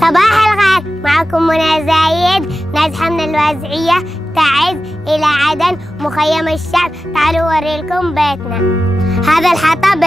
صباح الخير. معكم منى زايد. نازحة من الوازعية. تعز إلى عدن مخيم الشعب. تعالوا أوريلكم بيتنا. هذا الحطب.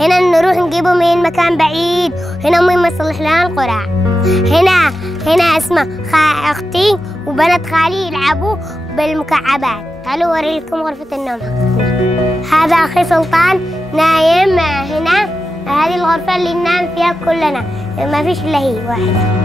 هنا نروح نجيبه من مكان بعيد. هنا أمي مصلح لنا القرع هنا هنا اسمه أختي وبنات خالي يلعبوا بالمكعبات. تعالوا أوريلكم غرفة النوم. هذا أخي سلطان نايم هنا. هذه الغرفة اللي ننام فيها كلنا. ما فيش إلا هي واحدة.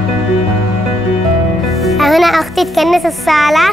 هنا أختي تكنس الصالة.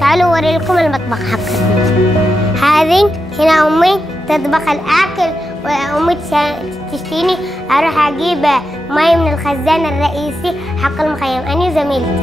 تعالوا أوريلكم المطبخ حقتنا هذه هنا أمي تطبخ الأكل وأمي تشتيني. أروح أجيب مي من الخزان الرئيسي حق المخيم. أنا وزميلتي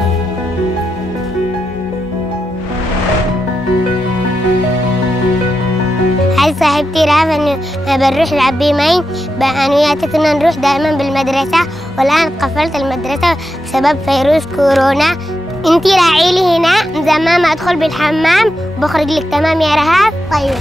صاحبتي إنه بنروح نعبي مي أنا وياها كنا نروح دائما بالمدرسة. والآن قفلت المدرسة بسبب فيروس كورونا. أنتي راعي لي هنا زمان ما أدخل بالحمام. بخرج لك تمام يا رهاب. طيب.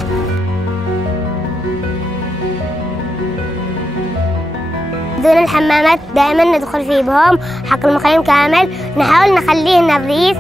دون الحمامات دائما ندخل في بهم حق المخيم كامل. نحاول نخليه نظيف.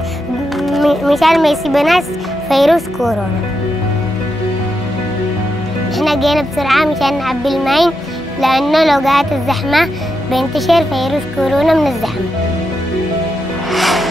مشان ما يصيبناش فيروس كورونا. إحنا جينا بسرعة مشان نعبي المي لأنه لو جات الزحمة بينتشر فيروس كورونا من الزحمة.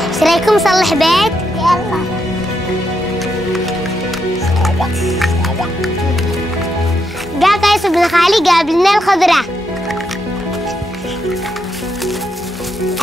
إيش رأيكم نصلح بيت؟ يلا. جا قيس بن خالي جاب لنا الخضرة.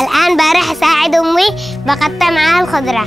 الآن بروح أساعد أمي بقطع معاها الخضرة.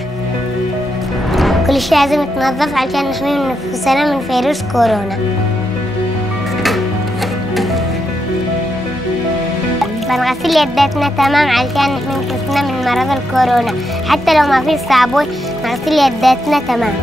كل شيء لازم يتنظف عشان نحمي من نفسنا من فيروس كورونا. بنغسل يداتنا تمام علشان نحمي نفسنا من مرض الكورونا. حتى لو ما في صابون نغسل يداتنا تمام.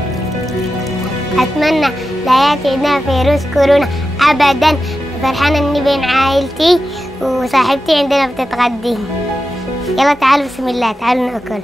أتمنى لا يأتينا فيروس كورونا أبدا. فرحانة إني بين عائلتي وصاحبتي عندنا بتتغدي. يلا تعالوا بسم الله تعالوا نأكل.